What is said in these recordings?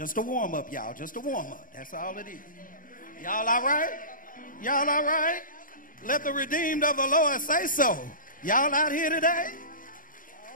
Just a warm up, y'all. Just a warm up. That's all it is. Y'all all right? Y'all all right? Let the redeemed of the Lord say so. Y'all out here today?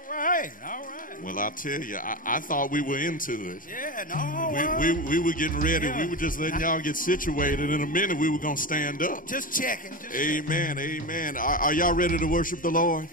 All right, all right. Well, I'll tell you, I, I thought we were into it. Yeah, no. Uh-uh. We, we, we were getting ready. Yeah. We were just letting y'all get situated. In a minute, we were going to stand up. just checking. Just Amen. Amen. Are, are y'all ready to worship the Lord?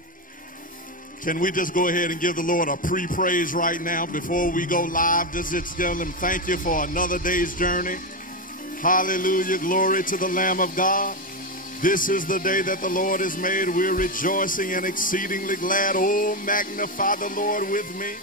Can we just go ahead and give the Lord a pre praise right now before we go live? Just, just tell him thank you for another day's journey. Hallelujah. Glory to the Lamb of God. This is the day that the Lord has made. We're rejoicing and exceedingly glad. Oh, magnify the Lord with me.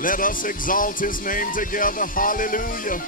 Let us exalt his name together. Hallelujah.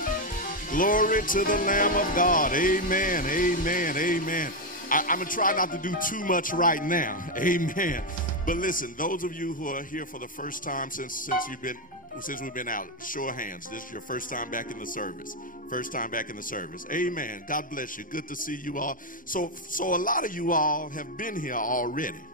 Glory to the Lamb of God. Amen. Amen. Amen. I, I'm going to try not to do too much right now. Amen. But listen, those of you who are here for the first time since since you've been since we've been out, show of hands. This is your first time back in the service. First time back in the service. Amen. God bless you. Good to see you all. So so a lot of you all have been here already.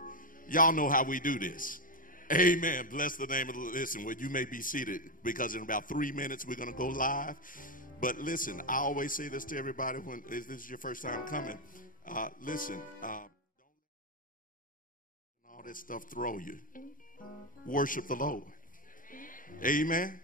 Y'all know how we do this. Amen. Bless the name of the listen. Well, you may be seated because in about three minutes we're going to go live. But listen, I always say this to everybody when this is your first time coming. Uh, listen, uh, that stuff throw you. Worship the Lord. Amen.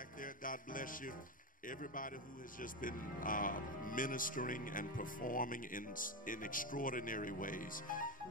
Back there. God bless you. Everybody who has just been uh, ministering and performing in in extraordinary ways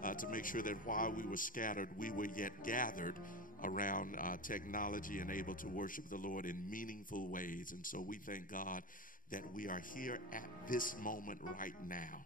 uh, to make sure that while we were scattered, we were yet gathered around uh, technology and able to worship the Lord in meaningful ways. And so we thank God that we are here at this moment right now,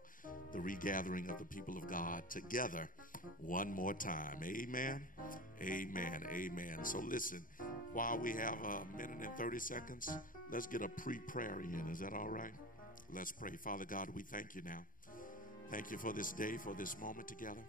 the regathering of the people of God together one more time. Amen. Amen. Amen. So listen, while we have a minute and 30 seconds, let's get a pre prayer in. Is that all right? Let's pray. Father God, we thank you now. Thank you for this day, for this moment together,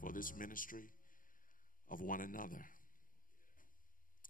for this ministry of one another.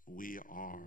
We are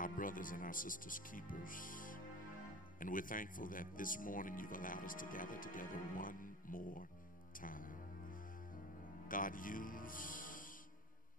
our brothers and our sisters' keepers. And we're thankful that this morning you've allowed us to gather together one more time. God, use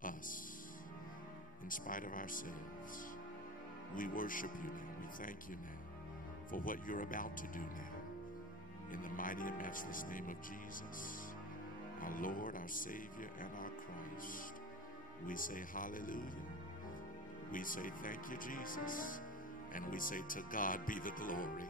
us in spite of ourselves. We worship you now. We thank you now for what you're about to do now. In the mighty and matchless name of Jesus, our Lord, our Savior, and our Christ, we say hallelujah. We say thank you, Jesus. And we say to God be the glory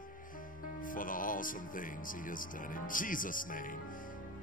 for the awesome things he has done. In Jesus' name,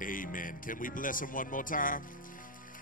amen. Can we bless him one more time?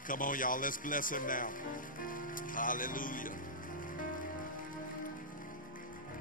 Come on, y'all. Let's bless him now. Hallelujah.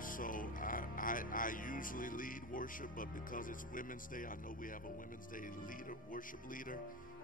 So I, I, I usually lead worship, but because it's Women's Day, I know we have a Women's Day leader, worship leader.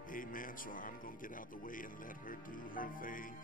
Amen. So I'm going to get out the way and let her do her thing.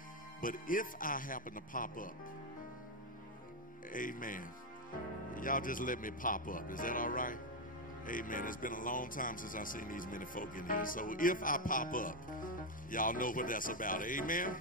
But if I happen to pop up, amen, y'all just let me pop up. Is that all right? Amen. It's been a long time since I've seen these many folk in here. So if I pop up, y'all know what that's about. Amen.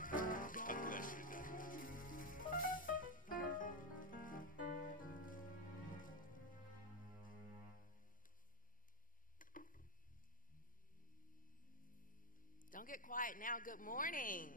Don't get quiet now. Good morning.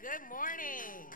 Good morning.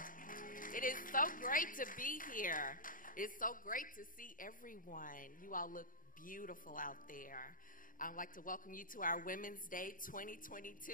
It is so great to be here. It's so great to see everyone. You all look beautiful out there. I'd like to welcome you to our Women's Day 2022.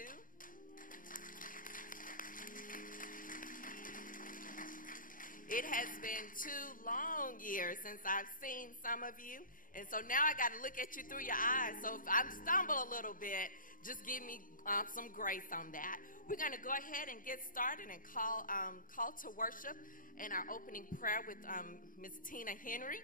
It has been two long years since I've seen some of you, and so now I got to look at you through your eyes. So if I stumble a little bit, just give me um, some grace on that. We're going to go ahead and get started and call um, call to worship and our opening prayer with um, Miss Tina Henry.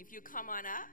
If you come on up,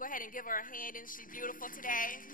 go ahead and give her a hand. Isn't she beautiful today?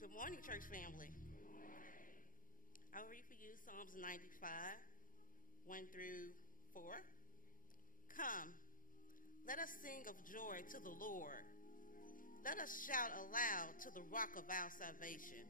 Good morning, church family. I'll read for you Psalms 95, 1 through 4. Come, let us sing of joy to the Lord. Let us shout aloud to the rock of our salvation.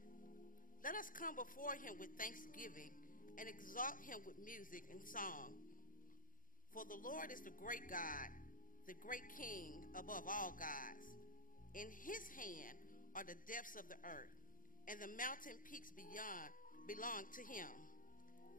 Let us come before him with thanksgiving and exalt him with music and song. For the Lord is the great God, the great King above all gods. In his hand are the depths of the earth, and the mountain peaks beyond belong to him.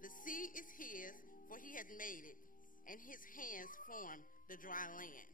The sea is his, for he has made it, and his hands formed the dry land.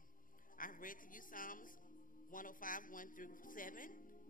I've read to you Psalms 105, 1 through 7.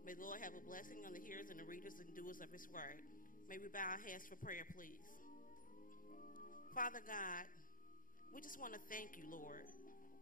May the Lord have a blessing on the hearers and the readers and doers of his word. May we bow our heads for prayer, please. Father God, we just want to thank you, Lord.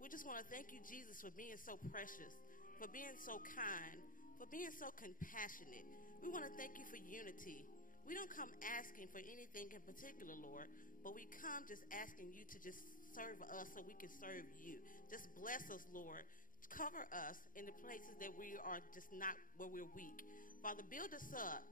We just want to thank you, Jesus, for being so precious, for being so kind, for being so compassionate. We want to thank you for unity. We don't come asking for anything in particular, Lord, but we come just asking you to just serve us so we can serve you. Just bless us, Lord. Cover us in the places that we are just not where we're weak. Father, build us up.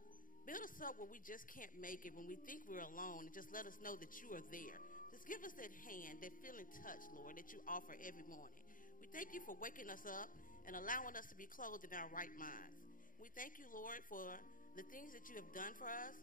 Build us up where we just can't make it, when we think we're alone, and just let us know that you are there. Just give us that hand, that feeling touch, Lord, that you offer every morning. We thank you for waking us up and allowing us to be clothed in our right minds. We thank you, Lord, for the things that you have done for us.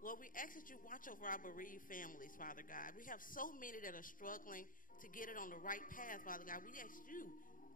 Lord, we ask that you watch over our bereaved families, Father God. We have so many that are struggling to get it on the right path, Father God. We ask you,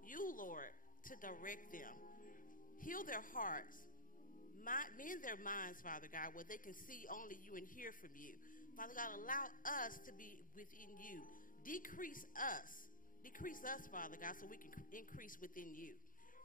you, Lord, to direct them. Heal their hearts. mend their minds, Father God, where they can see only you and hear from you. Father God, allow us to be within you. Decrease us. Decrease us, Father God, so we can increase within you.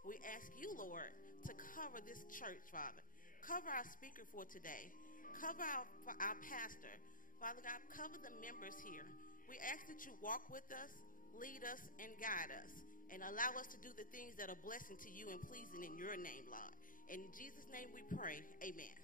We ask you, Lord, to cover this church, Father. Cover our speaker for today. Cover our, our pastor. Father God, cover the members here. We ask that you walk with us, lead us, and guide us, and allow us to do the things that are blessing to you and pleasing in your name, Lord. In Jesus' name we pray. Amen.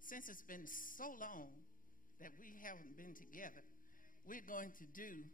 Since it's been so long that we haven't been together, we're going to do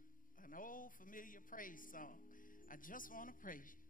an old familiar praise song. I just want to praise you.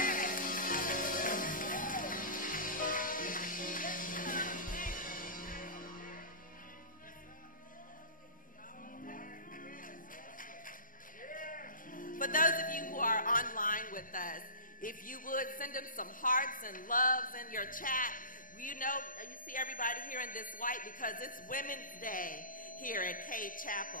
Here in this white because it's Women's Day here at Cade Chapel.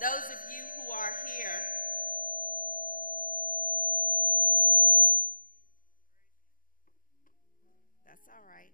Those of you who are here, that's all right.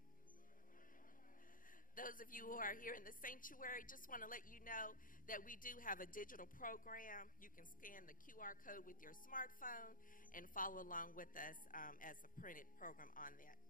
Those of you who are here in the sanctuary, just want to let you know that we do have a digital program. You can scan the QR code with your smartphone and follow along with us um, as a printed program on that.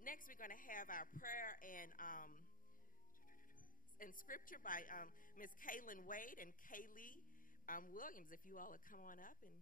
Next, we're going to have our prayer and um, and scripture by um, Miss Kaylin Wade and Kaylee um, Williams. If you all would come on up and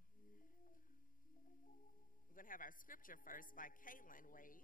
we're going to have our scripture first by Kaylin Wade,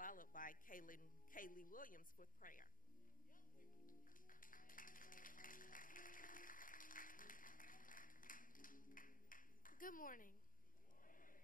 followed by Kaylin Kaylee Williams with prayer. Good morning.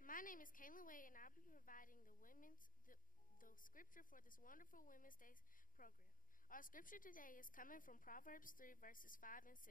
My name is Kaylin Wade, and I'll Our scripture today is coming from Proverbs 3, verses 5 and 6.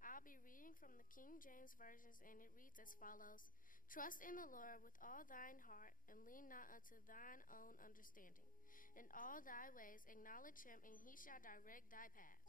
I'll be reading from the King James Versions, and it reads as follows Trust in the Lord with all thine heart, and lean not unto thine own understanding. In all thy ways acknowledge him, and he shall direct thy paths.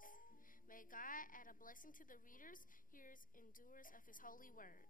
May God add a blessing to the readers, hearers, and doers of his holy word.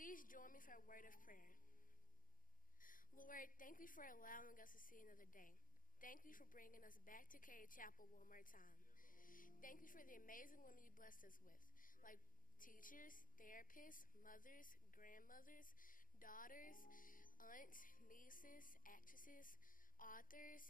Please join me for a word of prayer. Lord, thank you for allowing us to see another day. Thank you for bringing us back to Cade Chapel one more time. Thank you for the amazing women you blessed us with, like teachers, therapists, mothers, grandmothers, daughters, aunts, nieces, actresses, authors,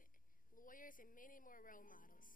lawyers, and many more role models.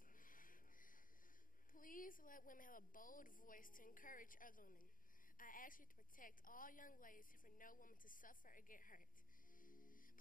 Please let women have a bold voice to encourage other women. I ask you protect all young ladies and for no woman to suffer or get hurt.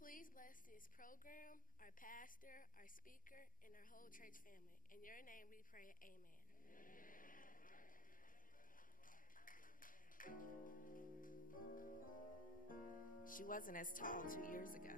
Please bless this program, our pastor, our speaker, and our whole church family. In your name we pray, amen. She wasn't as tall two years ago.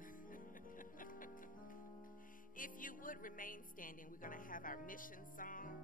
if you would remain standing, we're going to have our mission song.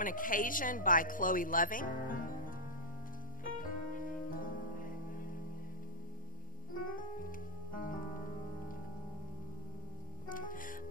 And occasion by Chloe Loving.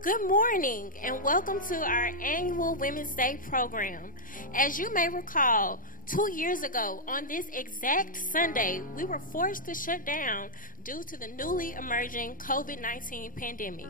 Good morning and welcome to our annual Women's Day program. As you may recall, two years ago on this exact Sunday, we were forced to shut down due to the newly emerging COVID 19 pandemic.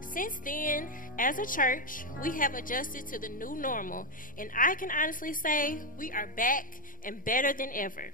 Since then, as a church, we have adjusted to the new normal, and I can honestly say we are back and better than ever.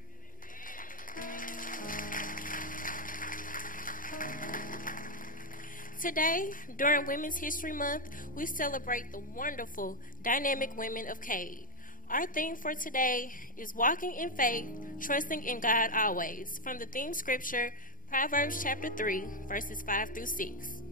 Today, during Women's History Month, we celebrate the wonderful, dynamic women of Cade. Our theme for today is walking in faith, trusting in God always, from the theme scripture, Proverbs chapter 3, verses 5 through 6.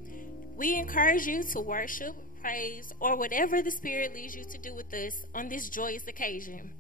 We encourage you to worship, praise, or whatever the Spirit leads you to do with us on this joyous occasion.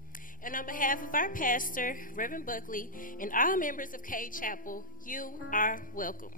And on behalf of our pastor, Reverend Buckley, and all members of Cade Chapel, you are welcome.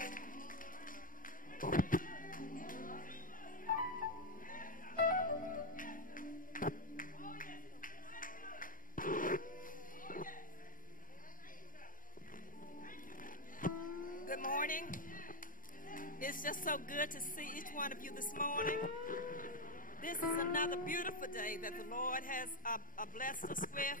Beautiful day that the Lord has uh, uh, blessed us with.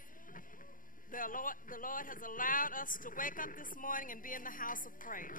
The Lord, the Lord has allowed us to wake up this morning and be in the house of prayer.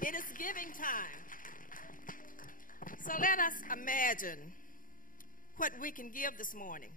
It is giving time. So let us imagine what we can give this morning.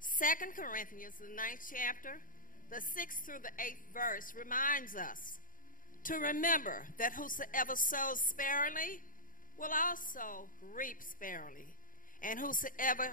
Second Corinthians, the ninth chapter, the sixth through the eighth verse reminds us to remember that whosoever sows sparingly will also reap sparingly, and whosoever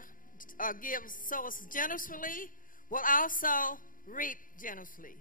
uh, gives sows generously will also reap generously.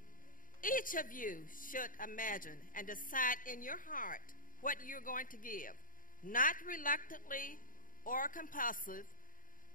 Each of you should imagine and decide in your heart what you're going to give, not reluctantly or compulsive,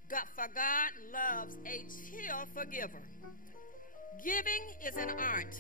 for God loves a cheerful forgiver. Giving is an art.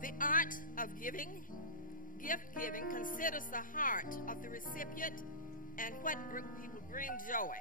The art of giving, gift giving, considers the heart of the recipient and what will bring joy.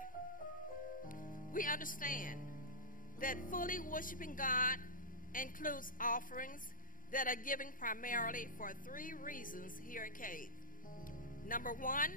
We understand that fully worshiping God includes offerings that are given primarily for three reasons here at Cade. Number one,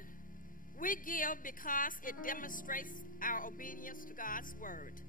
we give because it demonstrates our obedience to God's word.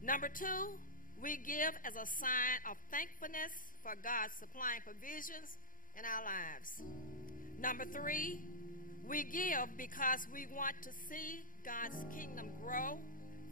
Number two, we give as a sign of thankfulness for God supplying provisions in our lives. Number three, we give because we want to see God's kingdom grow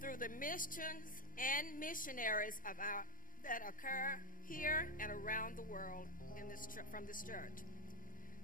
through the missions and missionaries of our that occur here and around the world in this from this church.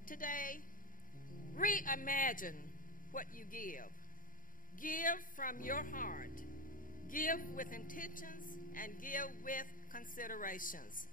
Today, reimagine what you give. Give from your heart. Give with intentions and give with considerations.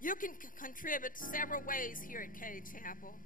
You can contribute several ways here at Cade Chapel.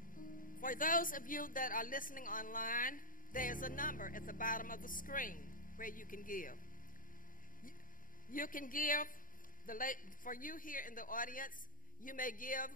For those of you that are listening online, there's a number at the bottom of the screen where you can give. You can give the for you here in the audience. You may give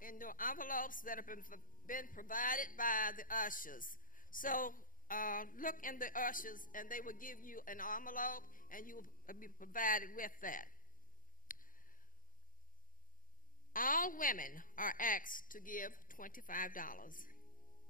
in the envelopes that have been, been provided by the ushers. So uh, look in the ushers, and they will give you an envelope, and you will be provided with that. All women are asked to give $25.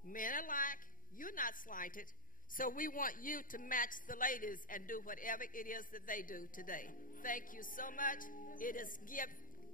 Men alike, you're not slighted, so we want you to match the ladies and do whatever it is that they do today. Thank you so much. It is give,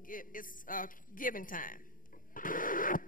give it's uh, giving time.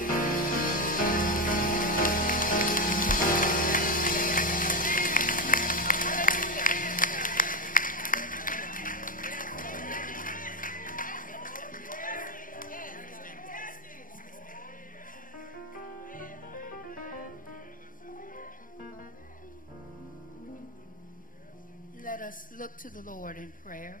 Look to the Lord in prayer.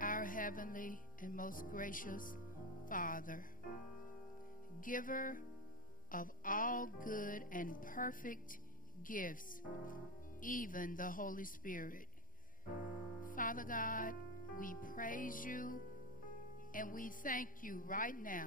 Our heavenly and most gracious Father, giver of all good and perfect gifts, even the Holy Spirit. Father God, we praise you and we thank you right now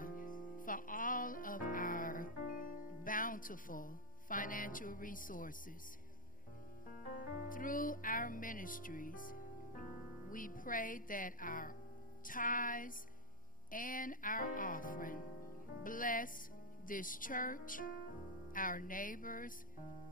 for all of our bountiful financial resources. Through our ministries, we pray that our tithes and our offering bless this church, our neighbors,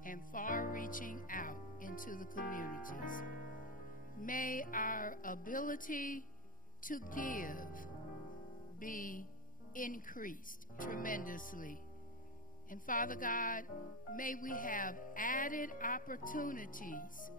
and far reaching out into the communities. May our ability to give be increased tremendously. And Father God, may we have added opportunities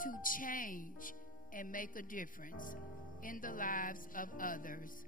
to change and make a difference in the lives of others.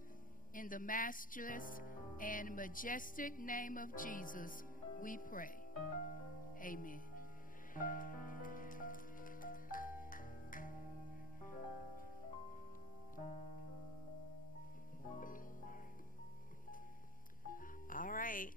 In the matchless and majestic name of Jesus, we pray. Amen.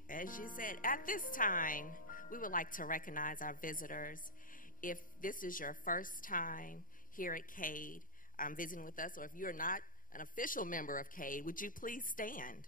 As you said, at this time, we would like to recognize our visitors. If this is your first time here at CADE um, visiting with us, or if you're not an official member of CADE, would you please stand?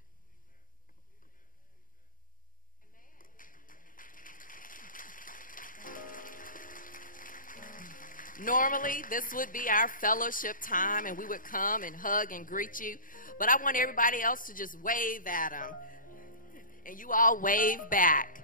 Normally, this would be our fellowship time, and we would come and hug and greet you. But I want everybody else to just wave at them. And you all wave back.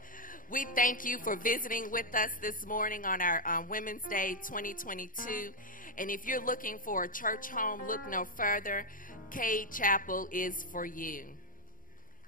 We thank you for visiting with us this morning on our um, Women's Day 2022. And if you're looking for a church home, look no further. Cade Chapel is for you.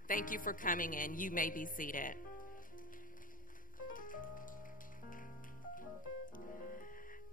Thank you for coming in. You may be seated.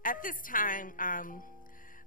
At this time, um,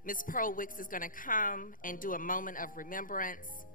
Ms. Pearl Wicks is going to come and do a moment of remembrance.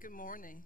Good morning.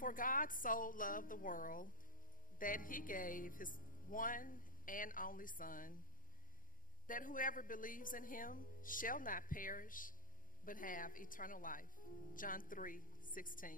For God so loved the world that he gave his one and only Son, that whoever believes in him shall not perish, but have eternal life. John 3 16.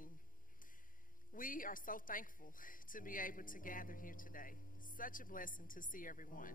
We are so thankful to be able to gather here today. Such a blessing to see everyone.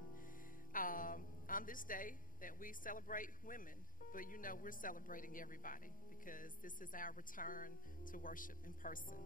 Um, on this day that we celebrate women, but you know we're celebrating everybody because this is our return to worship in person.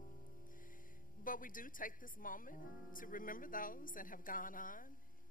But we do take this moment to remember those that have gone on,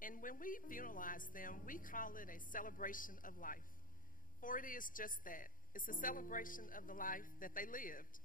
and when we funeralize them, we call it a celebration of life. For it is just that it's a celebration of the life that they lived.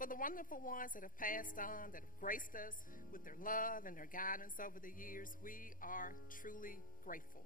For the wonderful ones that have passed on, that have graced us with their love and their guidance over the years, we are truly grateful.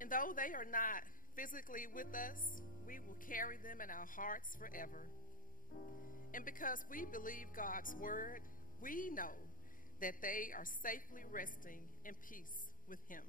And though they are not physically with us, we will carry them in our hearts forever. And because we believe God's word, we know that they are safely resting in peace with Him.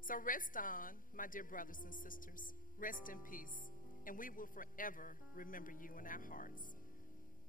So rest on, my dear brothers and sisters. Rest in peace, and we will forever remember you in our hearts.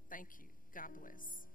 Thank you. God bless.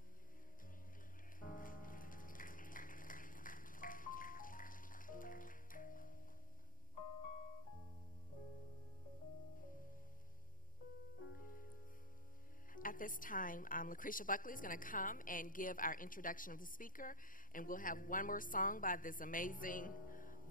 At this time, um, Lucretia Buckley is going to come and give our introduction of the speaker, and we'll have one more song by this amazing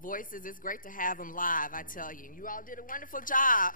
voices. It's great to have them live, I tell you. You all did a wonderful job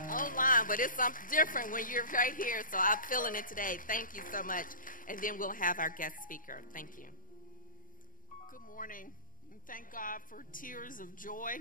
online, but it's something different when you're right here, so I'm feeling it today. Thank you so much. And then we'll have our guest speaker. Thank you. Good morning, and thank God for tears of joy.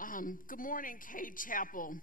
Um, good morning, Cade Chapel.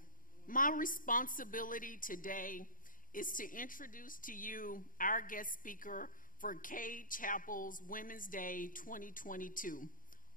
My responsibility today is to introduce to you our guest speaker for Cade Chapel's Women's Day 2022,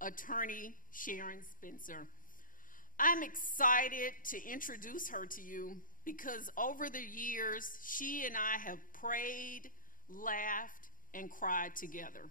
attorney Sharon Spencer. I'm excited to introduce her to you because over the years, she and I have prayed, laughed, and cried together.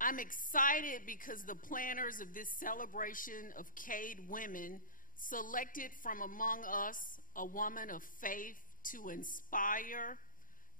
I'm excited because the planners of this celebration of Cade women selected from among us a woman of faith to inspire,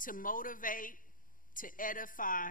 to motivate, to edify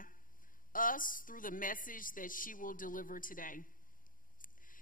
us through the message that she will deliver today.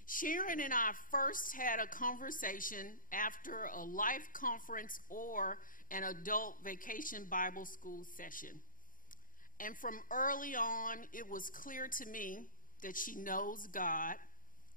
Sharon and I first had a conversation after a life conference or an adult vacation Bible school session. And from early on, it was clear to me that she knows God,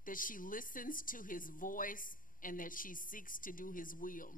that she listens to his voice, and that she seeks to do his will.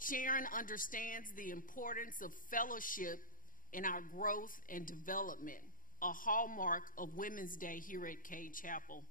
Sharon understands the importance of fellowship in our growth and development, a hallmark of Women's Day here at Cade Chapel.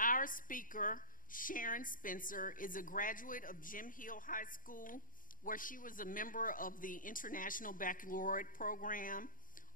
Our speaker, Sharon Spencer, is a graduate of Jim Hill High School, where she was a member of the International Baccalaureate Program,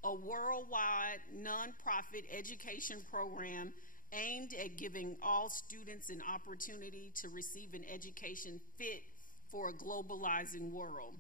a worldwide nonprofit education program aimed at giving all students an opportunity to receive an education fit for a globalizing world.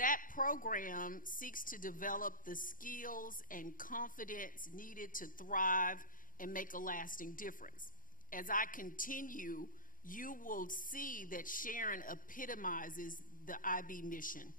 That program seeks to develop the skills and confidence needed to thrive and make a lasting difference. As I continue, you will see that Sharon epitomizes the IB mission.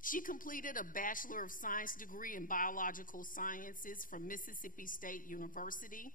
She completed a Bachelor of Science degree in Biological Sciences from Mississippi State University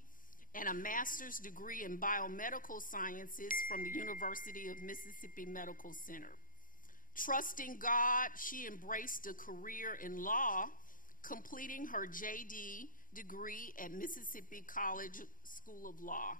and a master's degree in biomedical sciences from the University of Mississippi Medical Center. Trusting God, she embraced a career in law, completing her JD degree at Mississippi College School of Law.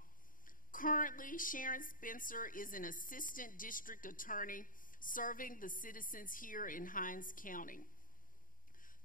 Currently, Sharon Spencer is an assistant district attorney serving the citizens here in Hinds County.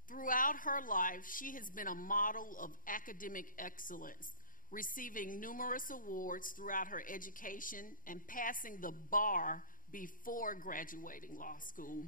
Throughout her life, she has been a model of academic excellence, receiving numerous awards throughout her education and passing the bar before graduating law school.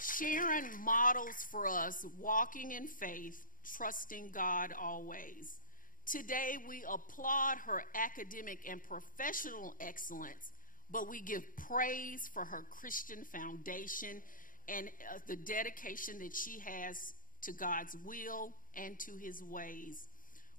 Sharon models for us walking in faith, trusting God always. Today, we applaud her academic and professional excellence, but we give praise for her Christian foundation and uh, the dedication that she has to God's will and to his ways.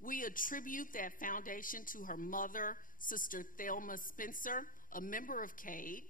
We attribute that foundation to her mother, Sister Thelma Spencer, a member of Cade,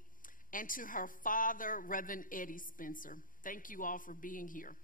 and to her father, Reverend Eddie Spencer. Thank you all for being here.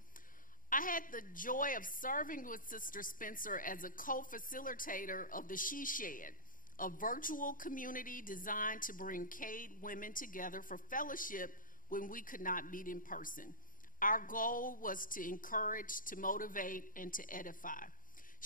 I had the joy of serving with Sister Spencer as a co facilitator of the She Shed, a virtual community designed to bring Cade women together for fellowship when we could not meet in person. Our goal was to encourage, to motivate, and to edify.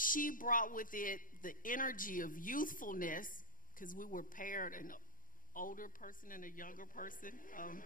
She brought with it the energy of youthfulness, because we were paired an older person and a younger person. Um,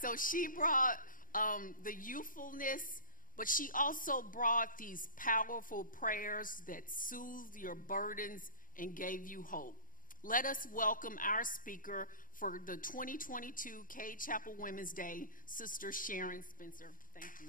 so she brought um, the youthfulness, but she also brought these powerful prayers that soothed your burdens and gave you hope. Let us welcome our speaker for the 2022 Cade Chapel Women's Day, Sister Sharon Spencer. Thank you.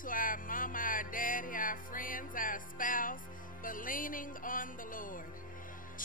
To our mama, our daddy, our friends, our spouse, but leaning on the Lord.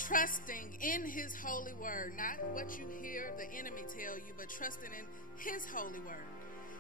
Trusting in His holy word, not what you hear the enemy tell you, but trusting in His holy word.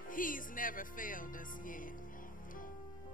He's never failed us yet.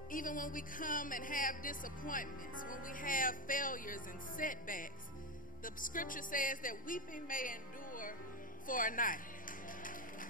Even when we come and have disappointments, when we have failures and setbacks, the scripture says that weeping may endure for a night,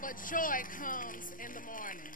but joy comes in the morning.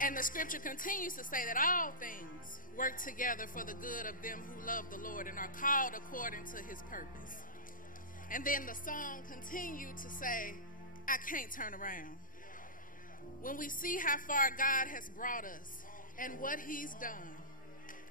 And the scripture continues to say that all things work together for the good of them who love the Lord and are called according to his purpose. And then the song continued to say, I can't turn around. When we see how far God has brought us and what he's done,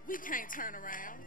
we can't turn around.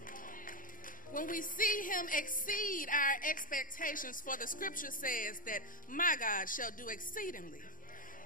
When we see him exceed our expectations, for the scripture says that my God shall do exceedingly,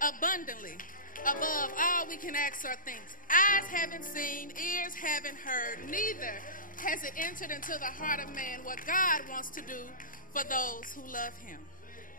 abundantly, above all we can ask or think. Eyes haven't seen, ears haven't heard, neither has it entered into the heart of man what God wants to do for those who love him.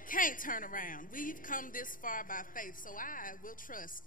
Can't turn around. We've come this far by faith, so I will trust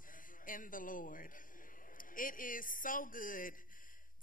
in the Lord. It is so good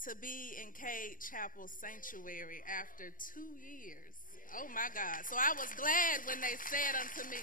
to be in Cade Chapel Sanctuary after two years. Oh my God. So I was glad when they said unto me,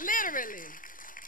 literally,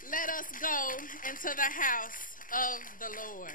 let us go into the house of the Lord.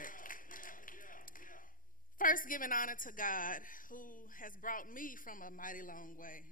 First, giving honor to God, who has brought me from a mighty long way,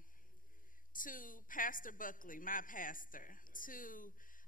to Pastor Buckley, my pastor, to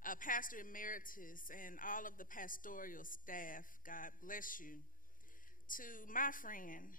uh, Pastor Emeritus, and all of the pastoral staff. God bless you. To my friend,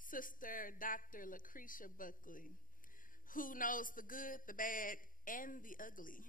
Sister Dr. Lucretia Buckley, who knows the good, the bad, and the ugly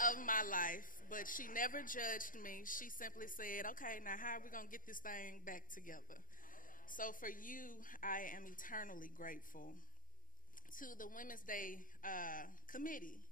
of my life, but she never judged me. She simply said, okay, now how are we going to get this thing back together? So for you, I am eternally grateful. To the Women's Day uh, Committee,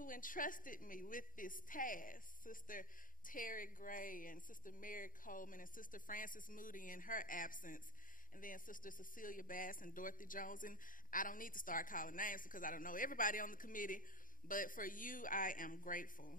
who entrusted me with this task, Sister Terry Gray and Sister Mary Coleman and Sister Frances Moody in her absence, and then Sister Cecilia Bass and Dorothy Jones. And I don't need to start calling names because I don't know everybody on the committee, but for you, I am grateful.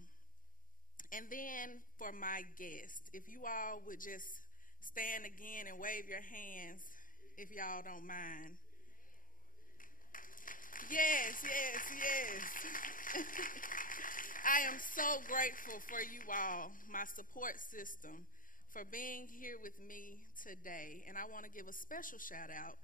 And then for my guest, if you all would just stand again and wave your hands, if y'all don't mind. Yes, yes, yes. I am so grateful for you all, my support system, for being here with me today. And I want to give a special shout out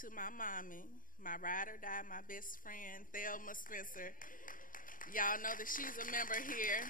to my mommy, my ride or die, my best friend, Thelma Spencer. Y'all know that she's a member here.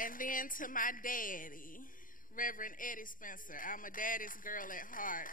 And then to my daddy, Reverend Eddie Spencer. I'm a daddy's girl at heart.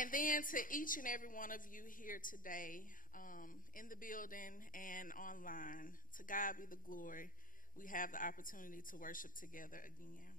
And then to each and every one of you here today, um, in the building and online, to God be the glory. We have the opportunity to worship together again.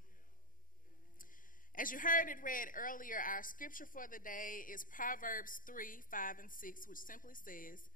As you heard it read earlier, our scripture for the day is Proverbs 3 5 and 6, which simply says,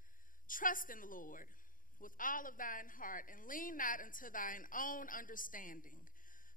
Trust in the Lord with all of thine heart, and lean not unto thine own understanding,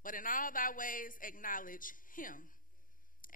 but in all thy ways acknowledge him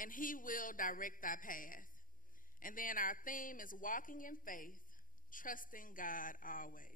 and He will direct thy path. And then our theme is walking in faith, trusting God always.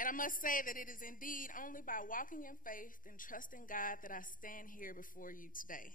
And I must say that it is indeed only by walking in faith and trusting God that I stand here before you today.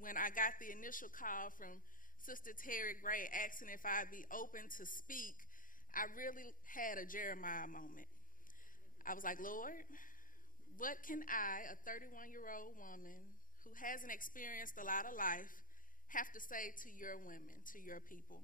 When I got the initial call from Sister Terry Gray asking if I'd be open to speak, I really had a Jeremiah moment. I was like, Lord, what can I, a 31 year old woman, who hasn't experienced a lot of life have to say to your women, to your people.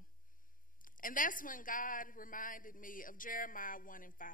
And that's when God reminded me of Jeremiah 1 and 5.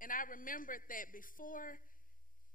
And I remembered that before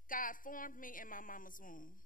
God formed me in my mama's womb,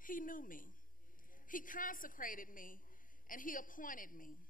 He knew me, He consecrated me, and He appointed me.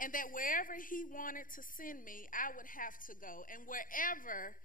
And that wherever He wanted to send me, I would have to go. And wherever,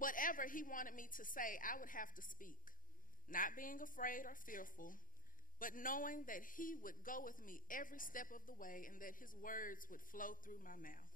whatever He wanted me to say, I would have to speak not being afraid or fearful, but knowing that He would go with me every step of the way and that His words would flow through my mouth.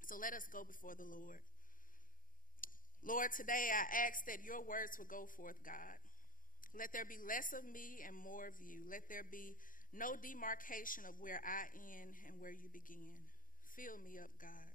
So let us go before the Lord. Lord, today I ask that your words will go forth, God. Let there be less of me and more of you. Let there be no demarcation of where I end and where you begin. Fill me up, God.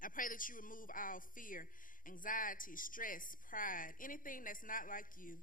I pray that you remove all fear, anxiety, stress, pride, anything that's not like you,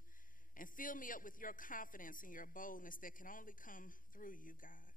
and fill me up with your confidence and your boldness that can only come through you, God.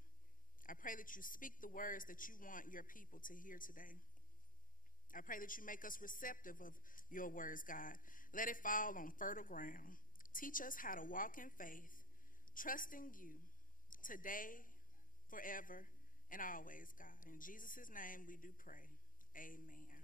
I pray that you speak the words that you want your people to hear today. I pray that you make us receptive of your words, God. Let it fall on fertile ground. Teach us how to walk in faith, trusting you today, forever, and always, God. In Jesus' name we do pray. Amen.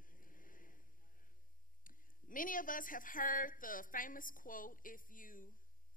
Many of us have heard the famous quote if you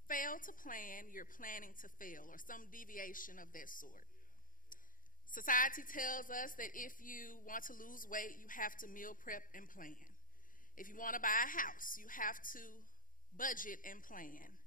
fail to plan, you're planning to fail, or some deviation of that sort. Society tells us that if you want to lose weight, you have to meal prep and plan. If you want to buy a house, you have to budget and plan.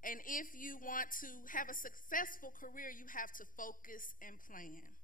And if you want to have a successful career, you have to focus and plan.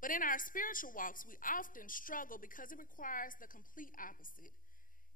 But in our spiritual walks, we often struggle because it requires the complete opposite.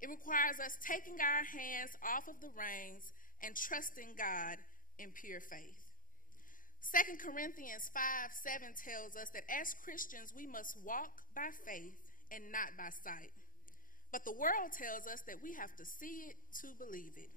It requires us taking our hands off of the reins and trusting God in pure faith. 2 Corinthians 5 7 tells us that as Christians, we must walk by faith and not by sight. But the world tells us that we have to see it to believe it.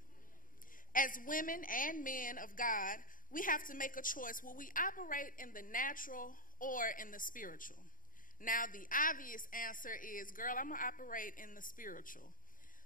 As women and men of God, we have to make a choice will we operate in the natural or in the spiritual? Now, the obvious answer is, girl, I'm going to operate in the spiritual.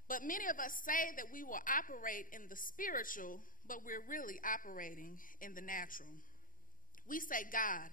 But many of us say that we will operate in the spiritual, but we're really operating in the natural. We say, God,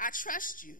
I trust you,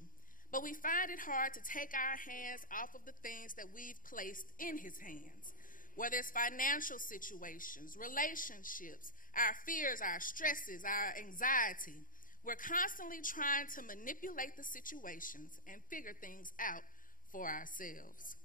but we find it hard to take our hands off of the things that we've placed in His hands, whether it's financial situations, relationships, our fears, our stresses, our anxiety. We're constantly trying to manipulate the situations and figure things out for ourselves.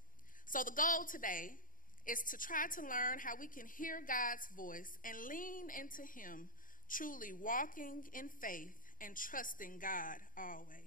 So, the goal today is to try to learn how we can hear God's voice and lean into Him, truly walking in faith and trusting God always.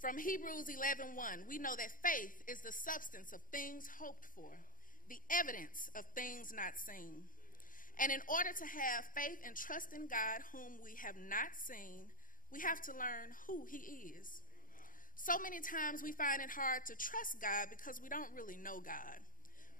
From Hebrews 11:1, we know that faith is the substance of things hoped for, the evidence of things not seen. And in order to have faith and trust in God, whom we have not seen, we have to learn who He is. So many times we find it hard to trust God because we don't really know God.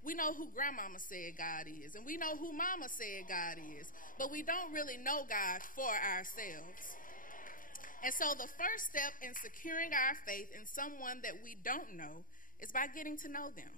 We know who grandmama said God is, and we know who mama said God is, but we don't really know God for ourselves. And so the first step in securing our faith in someone that we don't know is by getting to know them.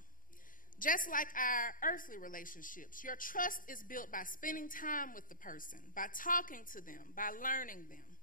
Just like our earthly relationships, your trust is built by spending time with the person, by talking to them, by learning them.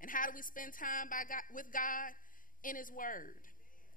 And how do we spend time by God, with God? In His Word.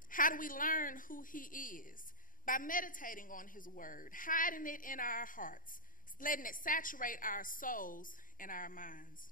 How do we learn who He is? by meditating on His Word, hiding it in our hearts, letting it saturate our souls and our minds.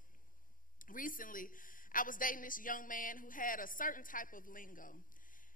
Recently, I was dating this young man who had a certain type of lingo.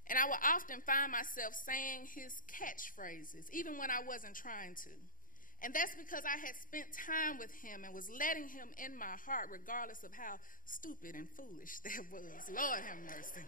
And I would often find myself saying his catchphrases, even when I wasn't trying to. And that's because I had spent time with him and was letting him in my heart, regardless of how stupid and foolish that was. Lord have mercy.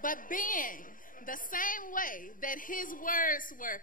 But being the same way that his words were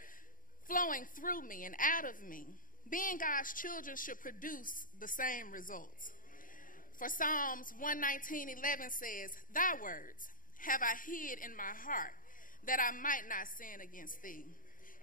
flowing through me and out of me, being God's children should produce the same results. For Psalms 119 11 says, Thy words have I hid in my heart that I might not sin against thee.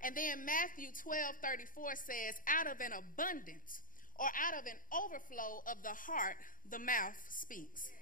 And then Matthew 12 34 says, Out of an abundance or out of an overflow of the heart, the mouth speaks.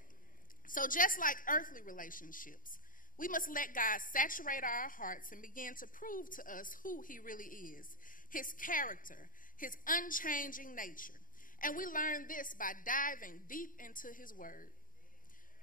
So, just like earthly relationships, we must let God saturate our hearts and begin to prove to us who He really is, His character, His unchanging nature. And we learn this by diving deep into His Word.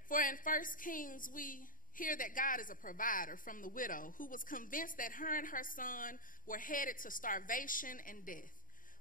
For in 1 Kings, we hear that God is a provider from the widow who was convinced that her and her son were headed to starvation and death.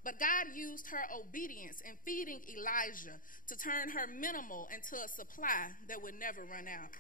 But God used her obedience in feeding Elijah to turn her minimal into a supply that would never run out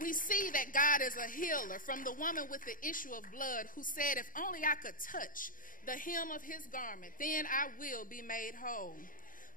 we see that God is a healer from the woman with the issue of blood who said, If only I could touch the hem of his garment, then I will be made whole.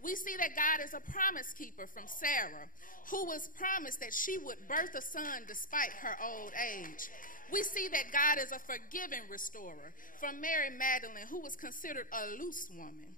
We see that God is a promise keeper from Sarah, who was promised that she would birth a son despite her old age. We see that God is a forgiving restorer from Mary Magdalene, who was considered a loose woman,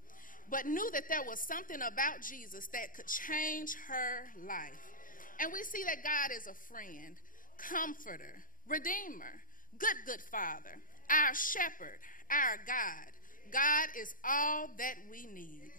but knew that there was something about Jesus that could change her life. And we see that God is a friend, comforter, redeemer, good, good father, our shepherd, our God. God is all that we need.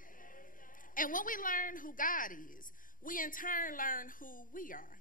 And when we learn who God is, we in turn learn who we are.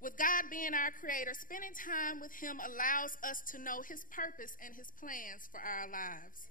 With God being our creator, spending time with Him allows us to know His purpose and His plans for our lives.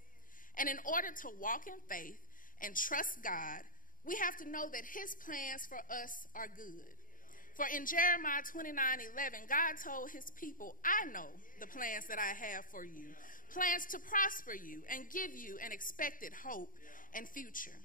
And in order to walk in faith and trust God, we have to know that His plans for us are good. For in Jeremiah 29 11, God told His people, I know the plans that I have for you plans to prosper you and give you an expected hope and future.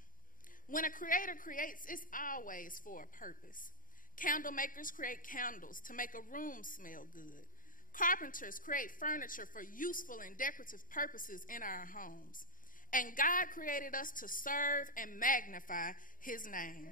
When a creator creates, it's always for a purpose. Candle makers create candles to make a room smell good. Carpenters create furniture for useful and decorative purposes in our homes. And God created us to serve and magnify His name,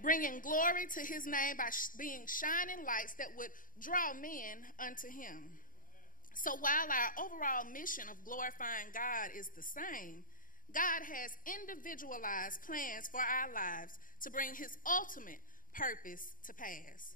bringing glory to His name by being shining lights that would draw men unto Him. So while our overall mission of glorifying God is the same, God has individualized plans for our lives to bring His ultimate purpose to pass.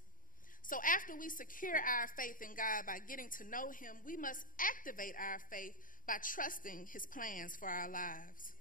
So, after we secure our faith in God by getting to know Him, we must activate our faith by trusting His plans for our lives.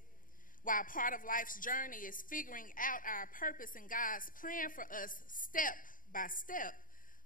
While part of life's journey is figuring out our purpose and God's plan for us step by step,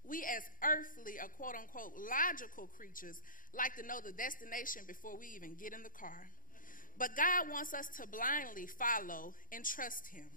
we as earthly or quote unquote logical creatures like to know the destination before we even get in the car. But God wants us to blindly follow and trust Him.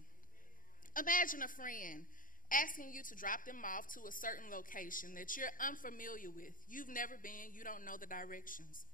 Imagine a friend asking you to drop them off to a certain location that you're unfamiliar with. You've never been, you don't know the directions.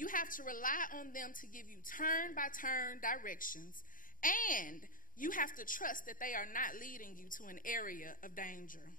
You have to rely on them to give you turn by turn directions, and you have to trust that they are not leading you to an area of danger.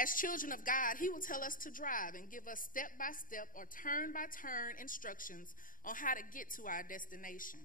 As children of God, He will tell us to drive and give us step by step or turn by turn instructions on how to get to our destination.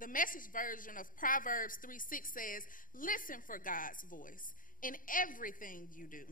The message version of Proverbs 3 6 says, Listen for God's voice in everything you do,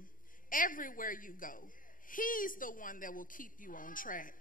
everywhere you go. He's the one that will keep you on track.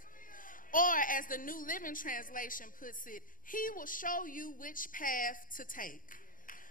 Or, as the New Living Translation puts it, He will show you which path to take.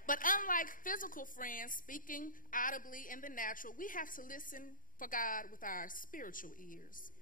But unlike physical friends speaking audibly in the natural, we have to listen for God with our spiritual ears.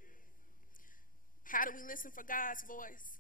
How do we listen for God's voice?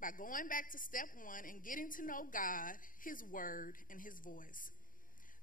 By going back to step one and getting to know God, His Word, and His voice.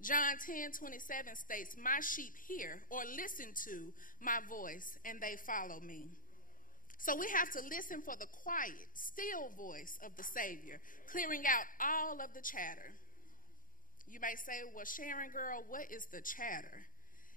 John 10 27 states, My sheep hear or listen to my voice, and they follow me. So we have to listen for the quiet, still voice of the Savior, clearing out all of the chatter. You may say, Well, Sharon, girl, what is the chatter?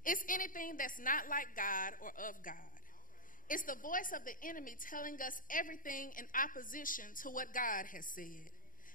It's anything that's not like God or of God. It's the voice of the enemy telling us everything in opposition to what God has said.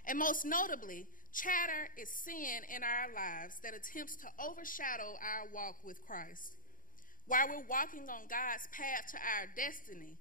And most notably, Chatter is sin in our lives that attempts to overshadow our walk with Christ. While we're walking on God's path to our destiny,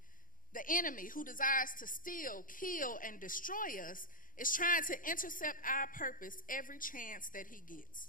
the enemy who desires to steal, kill, and destroy us is trying to intercept our purpose every chance that he gets.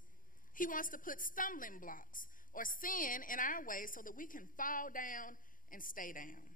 He wants to put stumbling blocks or sin in our way so that we can fall down and stay down.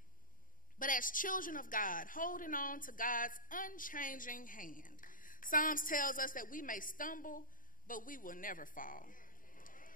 But as children of God, holding on to God's unchanging hand, Psalms tells us that we may stumble, but we will never fall.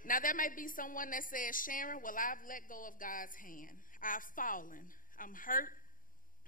Now, there may be someone that says, Sharon, well, I've let go of God's hand. I've fallen. I'm hurt,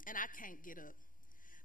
and I can't get up.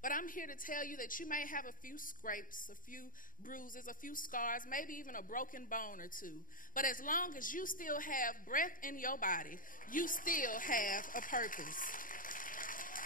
But I'm here to tell you that you may have a few scrapes, a few bruises, a few scars, maybe even a broken bone or two. But as long as you still have breath in your body, you still have a purpose.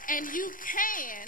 And you can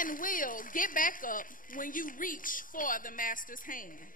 and will get back up when you reach for the master's hand.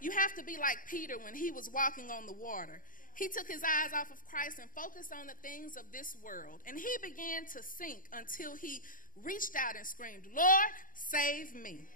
You have to be like Peter when he was walking on the water. He took his eyes off of Christ and focused on the things of this world, and he began to sink until he reached out and screamed, Lord, save me.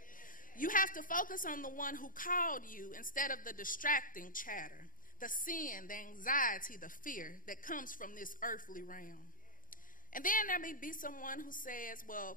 You have to focus on the one who called you instead of the distracting chatter, the sin, the anxiety, the fear that comes from this earthly realm. And then there may be someone who says, Well,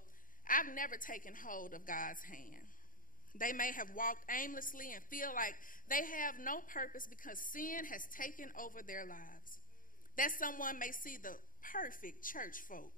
I've never taken hold of God's hand. They may have walked aimlessly and feel like they have no purpose because sin has taken over their lives. That someone may see the perfect church folk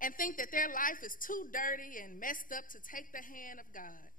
and think that their life is too dirty and messed up to take the hand of God.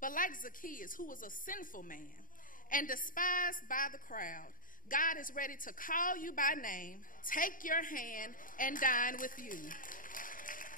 But like Zacchaeus, who was a sinful man and despised by the crowd, God is ready to call you by name, take your hand, and dine with you.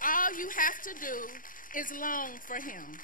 All you have to do is long for him.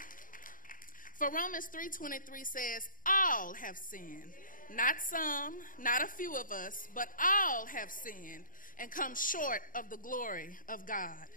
For Romans 3:23 says, "All have sinned, not some, not a few of us, but all have sinned and come short of the glory of God."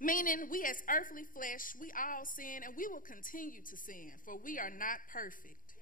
Meaning, we as earthly flesh, we all sin and we will continue to sin, for we are not perfect.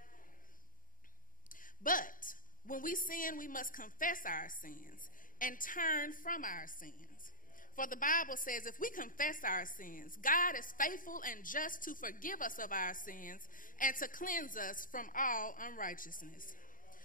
But when we sin, we must confess our sins and turn from our sins. For the Bible says, if we confess our sins, God is faithful and just to forgive us of our sins and to cleanse us from all unrighteousness.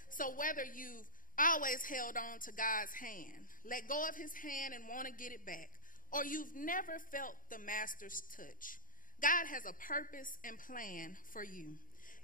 So, whether you've always held on to God's hand, let go of his hand and want to get it back, or you've never felt the Master's touch, God has a purpose and plan for you,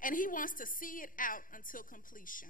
and he wants to see it out until completion.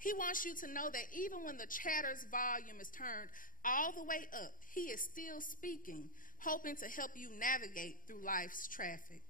He wants you to know that even when the chatter's volume is turned all the way up, He is still speaking, hoping to help you navigate through life's traffic.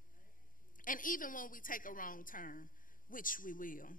And even when we take a wrong turn, which we will,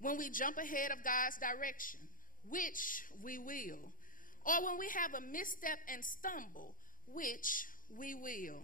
when we jump ahead of God's direction, which we will, or when we have a misstep and stumble, which we will.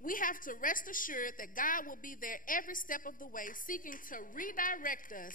We have to rest assured that God will be there every step of the way, seeking to redirect us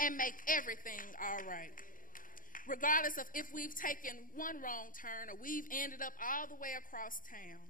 and make everything all right. Regardless of if we've taken one wrong turn or we've ended up all the way across town,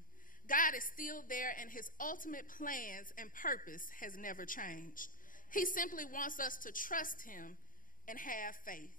God is still there and his ultimate plans and purpose has never changed. He simply wants us to trust him and have faith.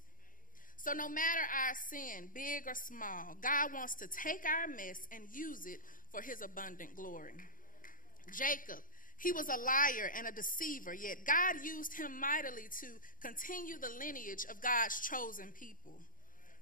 So, no matter our sin, big or small, God wants to take our mess and use it for his abundant glory. Jacob he was a liar and a deceiver, yet God used him mightily to continue the lineage of God's chosen people.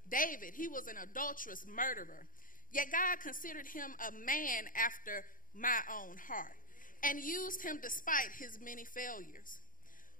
David, he was an adulterous murderer, yet God considered him a man after my own heart and used him despite his many failures.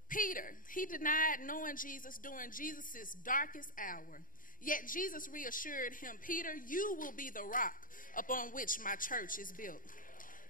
Peter, he denied knowing Jesus during Jesus' darkest hour, yet Jesus reassured him, Peter, you will be the rock upon which my church is built.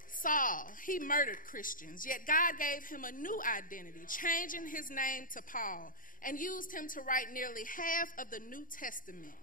Saul, he murdered Christians, yet God gave him a new identity, changing his name to Paul, and used him to write nearly half of the New Testament.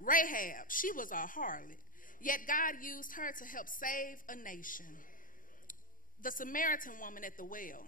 Rahab, she was a harlot, yet God used her to help save a nation. The Samaritan woman at the well,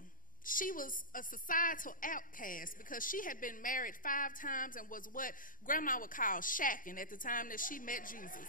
she was a societal outcast because she had been married five times and was what grandma would call shacking at the time that she met Jesus.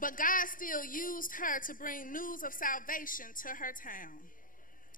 But God still used her to bring news of salvation to her town.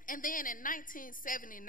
And then in 1979,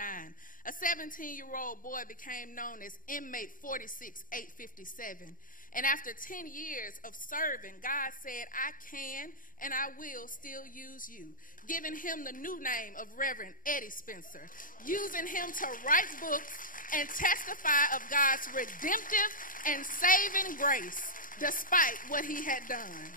a 17 year old boy became known as Inmate 46857. And after 10 years of serving, God said, I can and I will still use you, giving him the new name of Reverend Eddie Spencer, using him to write books and testify of God's redemptive and saving grace despite what he had done.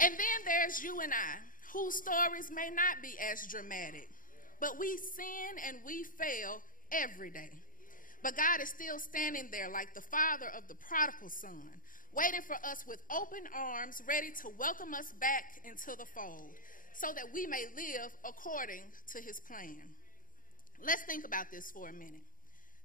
And then there's you and I, whose stories may not be as dramatic, but we sin and we fail every day. But God is still standing there like the father of the prodigal son, waiting for us with open arms, ready to welcome us back into the fold so that we may live according to his plan. Let's think about this for a minute.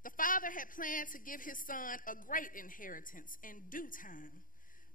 The father had planned to give his son a great inheritance in due time.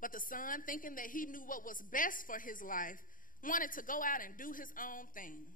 But the son, thinking that he knew what was best for his life, wanted to go out and do his own thing.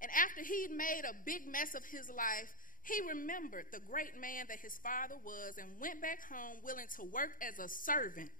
And after he'd made a big mess of his life, he remembered the great man that his father was and went back home willing to work as a servant,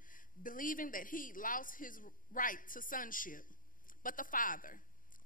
believing that he'd lost his right to sonship. But the father,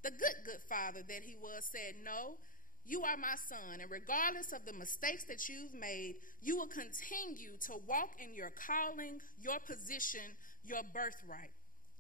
the good, good father that he was, said, No, you are my son, and regardless of the mistakes that you've made, you will continue to walk in your calling, your position, your birthright.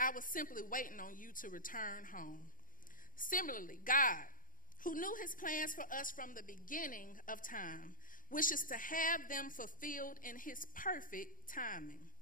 I was simply waiting on you to return home. Similarly, God, who knew his plans for us from the beginning of time, wishes to have them fulfilled in his perfect timing.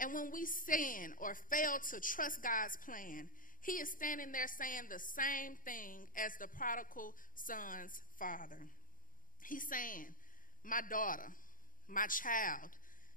And when we sin or fail to trust God's plan, he is standing there saying the same thing as the prodigal son's father. He's saying, My daughter, my child,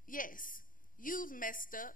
yes, you've messed up.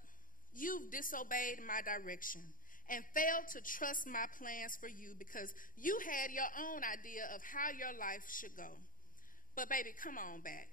You've disobeyed my direction and failed to trust my plans for you because you had your own idea of how your life should go. But, baby, come on back.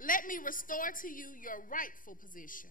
Let me restore to you your rightful position.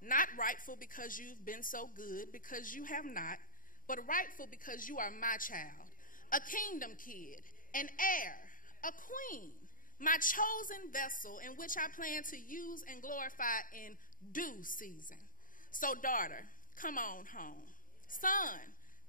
Not rightful because you've been so good, because you have not, but rightful because you are my child, a kingdom kid, an heir, a queen, my chosen vessel in which I plan to use and glorify in due season. So, daughter, come on home. Son,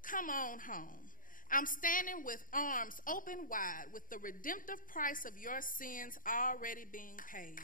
come on home. I'm standing with arms open wide with the redemptive price of your sins already being paid.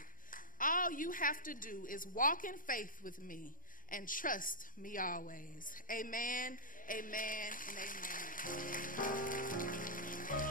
All you have to do is walk in faith with me and trust me always. Amen, amen, and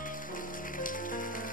amen.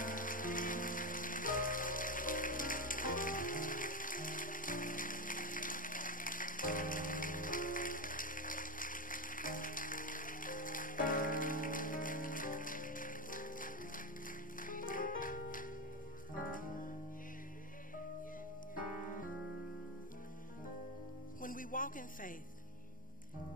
Walk in faith,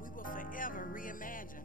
we will forever reimagine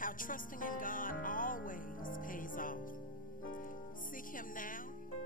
how trusting in God always pays off. Seek Him now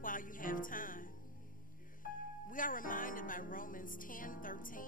while you have time. We are reminded by Romans 10 13,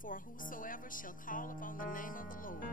for whosoever shall call upon the name of the Lord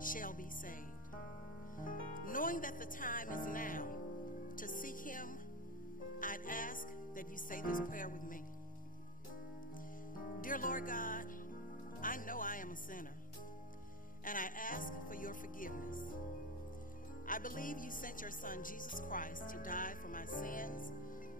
shall be saved. Knowing that the time is now to seek Him, I'd ask that you say this prayer with me. Dear Lord God, I know I am a sinner, and I ask for your forgiveness. I believe you sent your son, Jesus Christ, to die for my sins,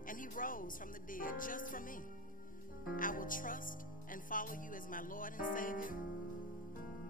and he rose from the dead just for me. I will trust and follow you as my Lord and Savior.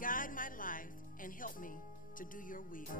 Guide my life and help me to do your will.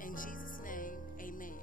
In Jesus' name, amen.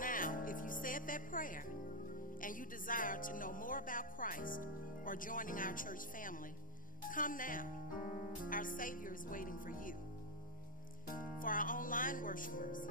Now, if you said that prayer and you desire to know more about Christ, or joining our church family, come now. Our Savior is waiting for you. For our online worshipers,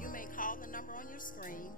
you may call the number on your screen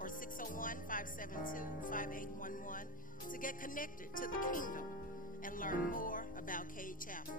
or 601 572 5811 to get connected to the kingdom and learn more about Cade Chapel.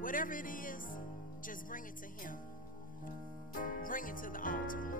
Whatever it is, just bring it to Him. Bring it to the altar.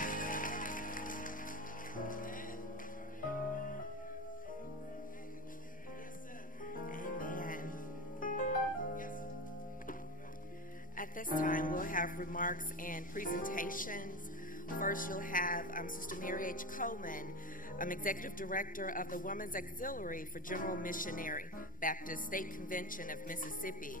You'll have um, Sister Mary H. Coleman, um, Executive Director of the Women's Auxiliary for General Missionary Baptist State Convention of Mississippi.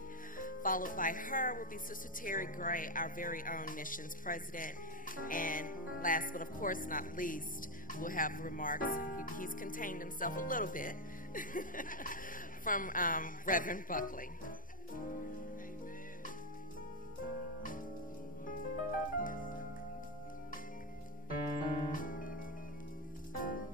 Followed by her will be Sister Terry Gray, our very own missions president. And last but of course not least, we'll have remarks. He, he's contained himself a little bit from um, Reverend Buckley.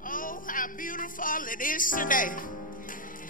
Oh, how beautiful it is today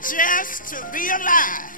just to be alive.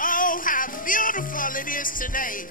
Oh, how beautiful it is today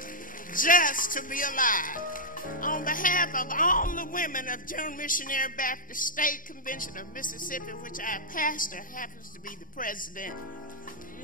just to be alive. On behalf of all the women of General Missionary Baptist State Convention of Mississippi, which our pastor happens to be the president,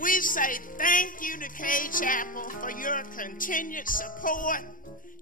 we say thank you to Cade Chapel for your continued support,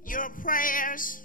your prayers,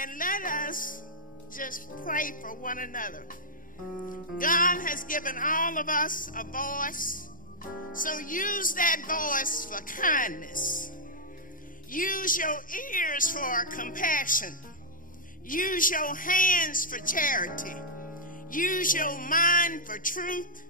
and let us just pray for one another. God has given all of us a voice, so use that voice for kindness. Use your ears for compassion. Use your hands for charity. Use your mind for truth.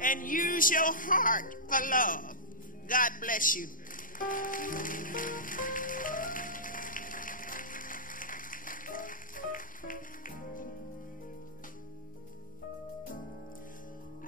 And use your heart for love. God bless you.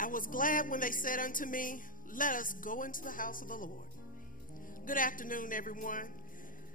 I was glad when they said unto me, Let us go into the house of the Lord. Good afternoon, everyone,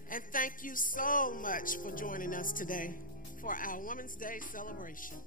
and thank you so much for joining us today for our Women's Day celebration.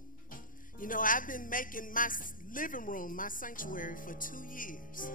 You know, I've been making my living room my sanctuary for two years,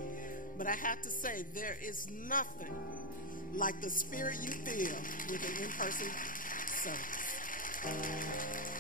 but I have to say, there is nothing like the spirit you feel with an in person service.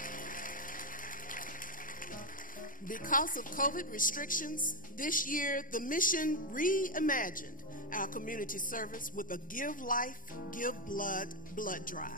Because of COVID restrictions, this year the mission reimagined our community service with a Give Life, Give Blood blood drive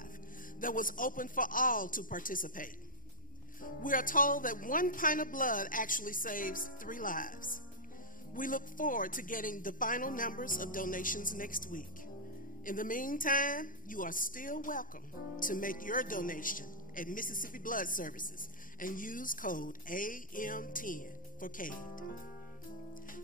that was open for all to participate. We are told that one pint of blood actually saves three lives. We look forward to getting the final numbers of donations next week. In the meantime, you are still welcome to make your donation at Mississippi Blood Services and use code AM10 for CADE.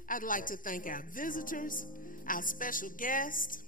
I'd like to thank our visitors, our special guest,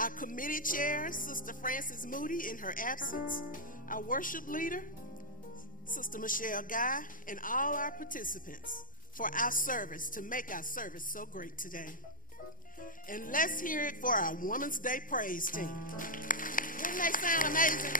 our committee chair, Sister Frances Moody, in her absence, our worship leader, Sister Michelle Guy, and all our participants for our service to make our service so great today. And let's hear it for our Women's Day praise team. Didn't they sound amazing?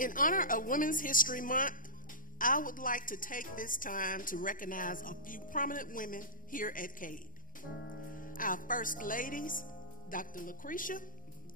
In honor of Women's History Month, I would like to take this time to recognize a few prominent women here at Cade. Our First Ladies, Dr. Lucretia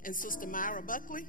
and Sister Myra Buckley,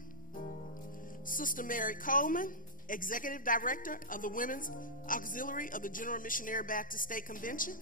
Sister Mary Coleman, Executive Director of the Women's Auxiliary of the General Missionary Baptist State Convention,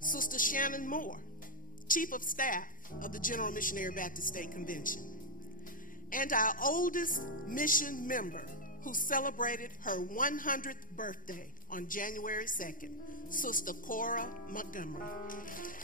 Sister Shannon Moore, Chief of Staff of the General Missionary Baptist State Convention, and our oldest mission member who celebrated her 100th birthday on January 2nd, Sister Cora Montgomery.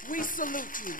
We salute you.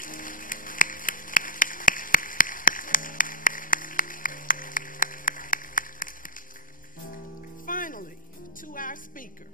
Finally, to our speaker,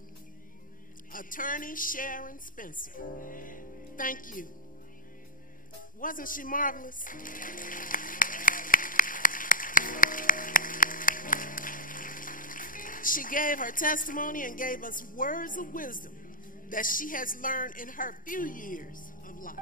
Attorney Sharon Spencer. Thank you. Wasn't she marvelous? She gave her testimony and gave us words of wisdom that she has learned in her few years of life.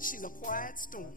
She's a quiet storm.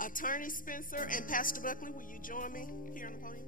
Attorney Spencer and Pastor Buckley, will you join me here on the podium,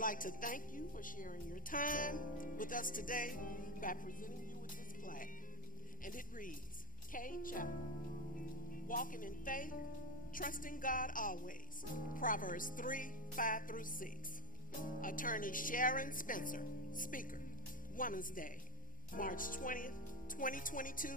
like to thank you for sharing your time with us today by presenting you with this plaque. And it reads Cade Chapel, walking in faith, trusting God always. Proverbs 3 5 through 6. Attorney Sharon Spencer, Speaker, Women's Day, March 20th, 2022,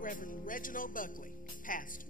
Reverend Reginald Buckley, Pastor.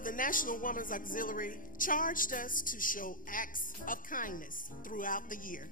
Of the National Women's Auxiliary charged us to show acts of kindness throughout the year.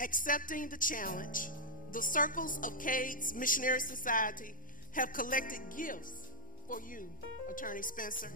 Accepting the challenge, the Circles of Cade's Missionary Society have collected gifts for you, Attorney Spencer.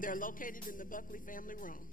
They're located in the Buckley Family Room.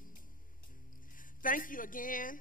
Thank you again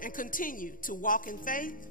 and continue to walk in faith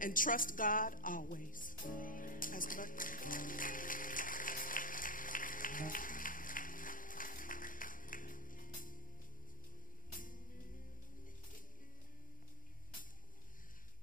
and trust God always.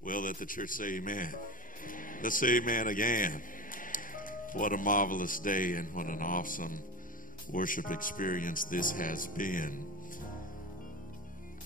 Well, let the church say amen. Let's say amen again. What a marvelous day and what an awesome worship experience this has been.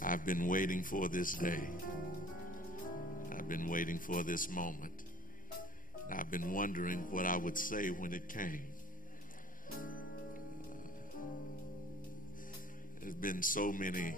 I've been waiting for this day. I've been waiting for this moment. I've been wondering what I would say when it came. There's been so many,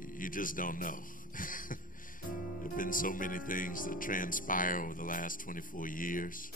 you just don't know. there have been so many things that transpire over the last 24 years,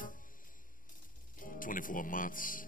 24 months.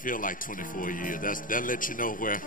Feel like 24 years. That's, that lets you know where,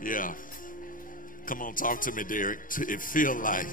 yeah. Come on, talk to me, Derek. It feel like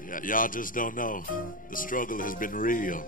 y- y'all just don't know. The struggle has been real.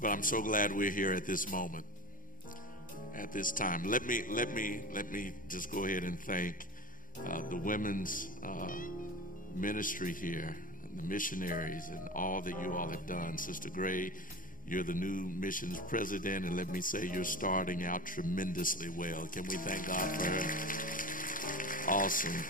But I'm so glad we're here at this moment at this time. Let me let me let me just go ahead and thank the women's uh, ministry here, the missionaries, and all that you all have done. Sister Gray, you're the new missions president, and let me say you're starting out tremendously well. Can we thank God for her? Awesome.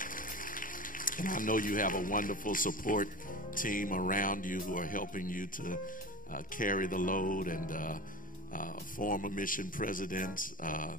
And I know you have a wonderful support team around you who are helping you to uh, carry the load and uh, uh, mission president. Uh,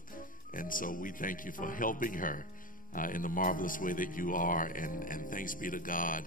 and so we thank you for helping her uh, in the marvelous way that you are. And, and thanks be to God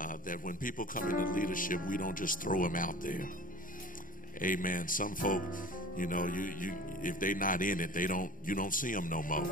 uh, that when people come into leadership, we don't just throw them out there. Amen. Some folk, you know, you, you if they not in it, they don't you don't see them no more.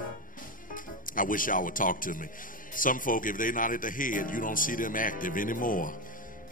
I wish y'all would talk to me. Some folk, if they not at the head, you don't see them active anymore.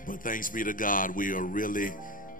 But thanks be to God, we are really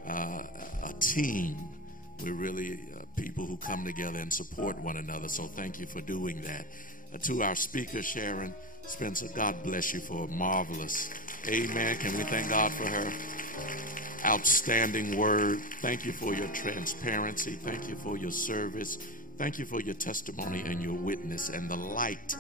uh, a team. We're really uh, people who come together and support one another. So thank you for doing that. To our speaker, Sharon Spencer, God bless you for a marvelous. Amen. Can we thank God for her? Outstanding word. Thank you for your transparency. Thank you for your service. Thank you for your testimony and your witness and the light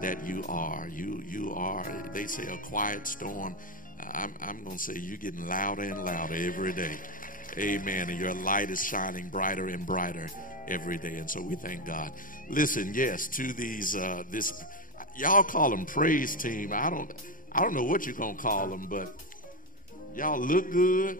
that you are. You you are. They say a quiet storm. I'm I'm gonna say you're getting louder and louder every day. Amen. And your light is shining brighter and brighter every day. And so we thank God. Listen, yes, to these uh, this y'all call them praise team. I don't I don't know what you're gonna call them, but y'all look good.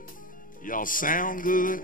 Y'all sound good.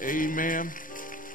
Amen.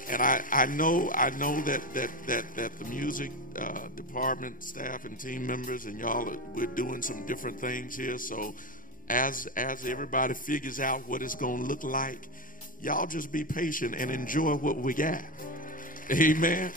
And I, I know I know that that that that the music uh, department staff and team members and y'all we're doing some different things here. So as as everybody figures out what it's to look like, y'all just be patient and enjoy what we got. Amen.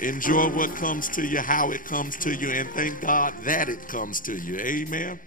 Enjoy what comes to you, how it comes to you, and thank God that it comes to you. Amen.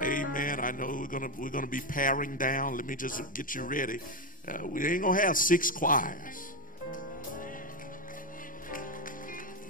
Amen. I know we're gonna we're gonna be paring down. Let me just get you ready. Uh, we ain't gonna have six choirs.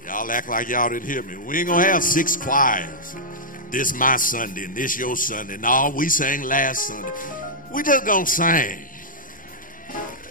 Y'all act like y'all didn't hear me. We ain't gonna have six choirs. This my Sunday and this your Sunday. No, we sang last Sunday. We just gonna sing.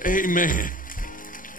Amen.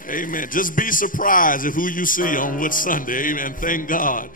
Amen. Just be surprised at who you see on what Sunday. Amen. Thank God.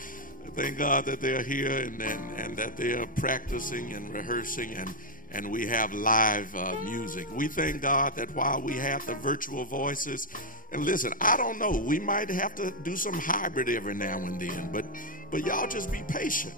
Thank God that they're here and, and, and that they are practicing and rehearsing and, and we have live uh, music. We thank God that while we have the virtual voices, and listen, I don't know, we might have to do some hybrid every now and then, but but y'all just be patient.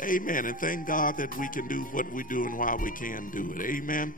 Amen. And thank God that we can do what we do and why we can do it. Amen.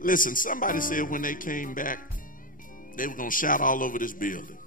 Listen, somebody said when they came back, they were going to shout all over this building.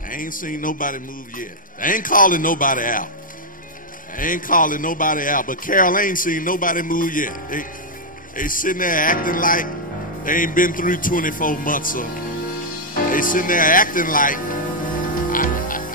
I ain't seen nobody move yet. I ain't calling nobody out. I ain't calling nobody out. But Carol ain't seen nobody move yet. They, they sitting there acting like they ain't been through 24 months of. They sitting there acting like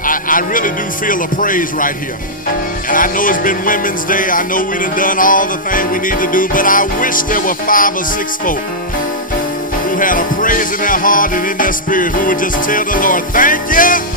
I, I, really do feel a praise right here. And I know it's been Women's Day. I know we done done all the things we need to do, but I wish there were five or six folk who had a praise in their heart and in their spirit who would just tell the Lord, thank you.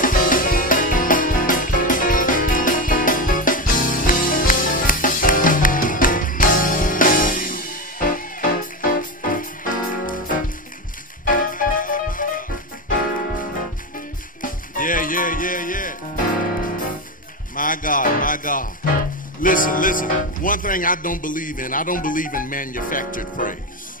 I don't believe in, I don't believe in manufactured praise.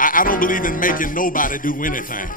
I, I don't believe in making nobody do anything.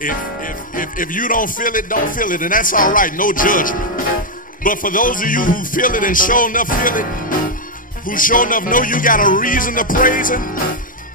If, if, if, if you don't feel it, don't feel it, and that's all right, no judgment. But for those of you who feel it and sure enough feel it, who sure enough know you got a reason to praise him,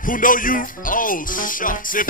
who know you, oh shucks, if,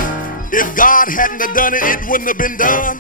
if God hadn't have done it, it wouldn't have been done.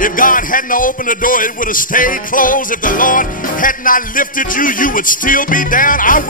If God hadn't opened the door, it would have stayed closed. If the Lord had not lifted you, you would still be down. I,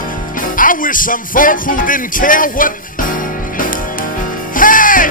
I wish some folk who didn't care what. Hey!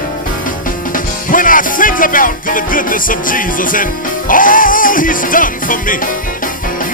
When I think about the goodness of Jesus and all he's done for me,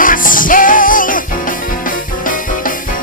my soul,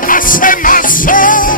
I say my soul.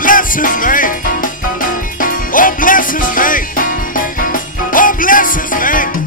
Bless his name. Oh, bless his name. Bless his name.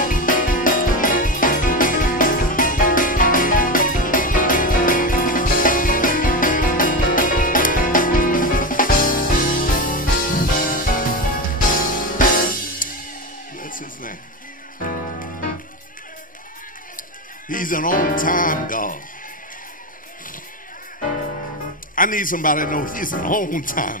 Need somebody to know he's an on time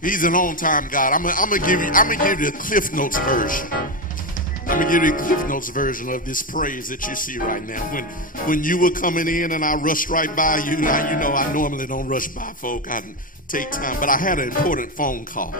He's an on time God. I'm gonna give you. I'm gonna give you a Cliff Notes version. I'm gonna give you a Cliff Notes version of this praise that you see right now. When when you were coming in and I rushed right by you, now you know I normally don't rush by folk. I take time, but I had an important phone call.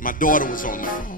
My daughter was on the phone.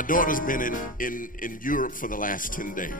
My daughter's been in, in, in Europe for the last 10 days.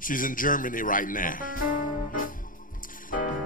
She's in Germany right now.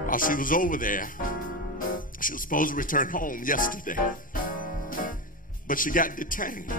While she was over there, she was supposed to return home yesterday. But she got detained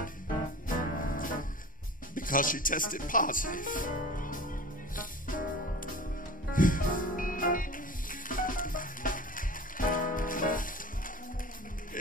because she tested positive.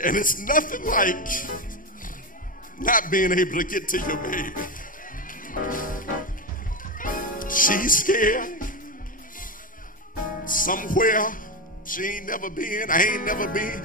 And it's nothing like not being able to get to your baby. She's scared. Somewhere she ain't never been, I ain't never been.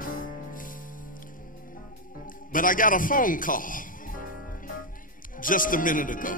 But I got a phone call just a minute ago.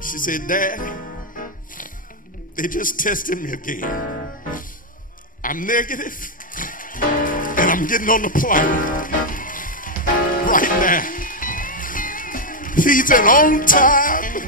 She said, Dad, they just tested me again. I'm negative, and I'm getting on the plane right now. He's an on time.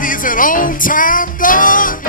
He's an on time God.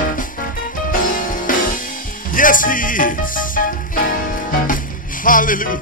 Yes, He is. Hallelujah.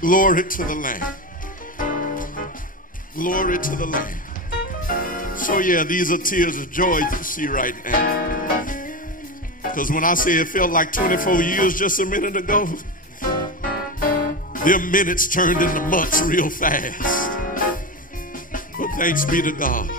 Glory to the Lamb. Glory to the Lamb. So, yeah, these are tears of joy to see right now. Because when I say it felt like 24 years just a minute ago, them minutes turned into months real fast. But thanks be to God,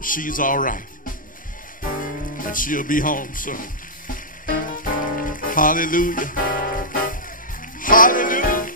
she's all right. And she'll be home soon. Hallelujah. Hallelujah.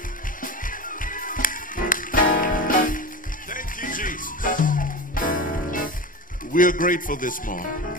Thank you, Jesus. We're grateful this morning.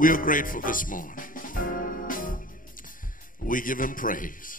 We're grateful this morning. We give him praise.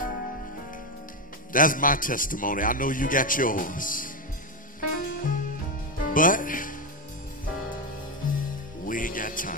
That's my testimony. I know you got yours. But we ain't got time.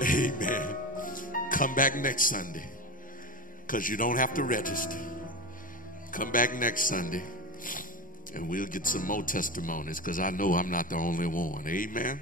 Amen. Come back next Sunday because you don't have to register. Come back next Sunday and we'll get some more testimonies because I know I'm not the only one. Amen.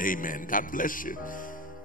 Amen. God bless you.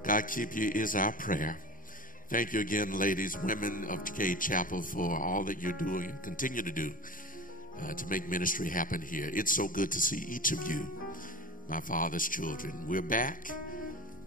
God keep you is our prayer. Thank you again, ladies, women of Cade Chapel, for all that you're doing and continue to do uh, to make ministry happen here. It's so good to see each of you, my father's children. We're back,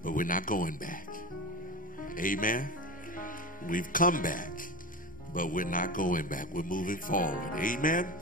but we're not going back. Amen. We've come back, but we're not going back. We're moving forward. Amen.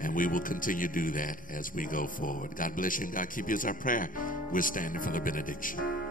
And we will continue to do that as we go forward. God bless you and God keep you as our prayer. We're standing for the benediction.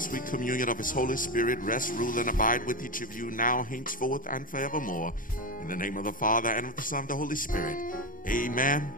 Sweet communion of His Holy Spirit rest, rule, and abide with each of you now, henceforth, and forevermore. In the name of the Father and of the Son and the Holy Spirit. Amen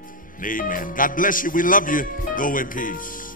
amen. God bless you. We love you. Go in peace.